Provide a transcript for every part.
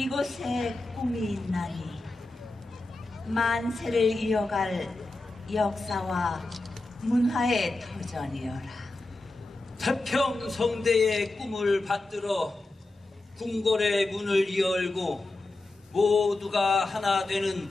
이곳에 꿈이 있나니 만세를 이어갈 역사와 문화의 터전이여라. 태평성대의 꿈을 받들어 궁궐의 문을 열고 모두가 하나 되는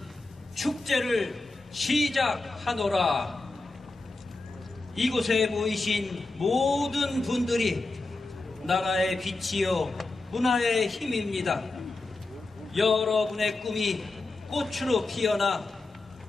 축제를 시작하노라. 이곳에 모이신 모든 분들이 나라의 빛이요 문화의 힘입니다. 여러분의 꿈이 꽃으로 피어나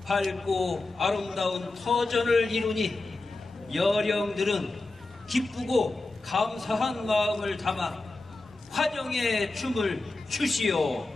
밝고 아름다운 터전을 이루니 여령들은 기쁘고 감사한 마음을 담아 화정의 춤을 추시오.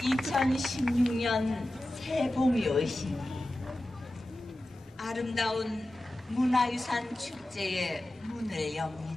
2016년 새봄이 오시니 아름다운 문화유산 축제의 문을 엽니다.